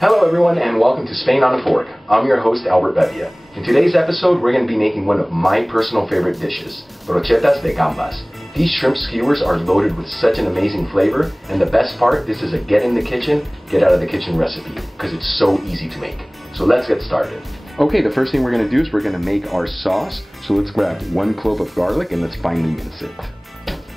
Hello everyone and welcome to Spain on a Fork. I'm your host Albert Bevia. In today's episode we're going to be making one of my personal favorite dishes, brochetas de gambas. These shrimp skewers are loaded with such an amazing flavor and the best part, this is a get in the kitchen, get out of the kitchen recipe because it's so easy to make. So let's get started. Okay, the first thing we're going to do is we're going to make our sauce. So let's grab one clove of garlic and let's finely mince it.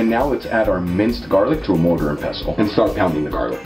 And now let's add our minced garlic to a mortar and pestle and start pounding the garlic.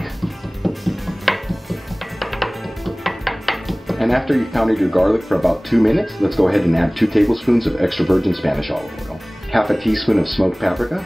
And after you've pounded your garlic for about two minutes, let's go ahead and add two tablespoons of extra virgin Spanish olive oil, half a teaspoon of smoked paprika,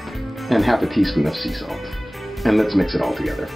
and half a teaspoon of sea salt. And let's mix it all together.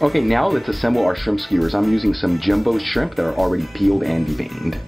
Okay, now let's assemble our shrimp skewers. I'm using some jumbo shrimp that are already peeled and deveined.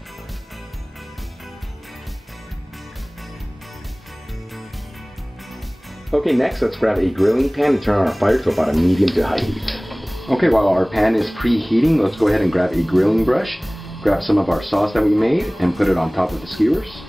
Okay, next let's grab a grilling pan and turn on our fire to about a medium to high heat. Okay, while our pan is preheating, let's go ahead and grab a grilling brush, grab some of our sauce that we made, and put it on top of the skewers.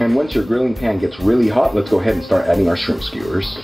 And once your grilling pan gets really hot, let's go ahead and start adding our shrimp skewers.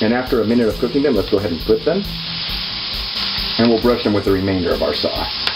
And after a minute of cooking them, let's go ahead and flip them. And we'll brush them with the remainder of our sauce.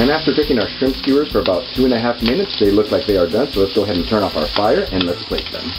And after cooking our shrimp skewers for about two and a half minutes, they look like they are done, so let's go ahead and turn off our fire and let's plate them.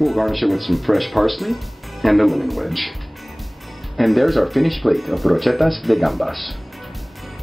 We'll garnish it with some fresh parsley and a lemon wedge. And there's our finished plate of brochetas de gambas.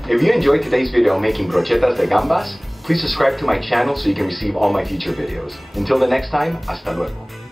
If you enjoyed today's video making brochetas de gambas, please subscribe to my channel so you can receive all my future videos. Until the next time, hasta luego.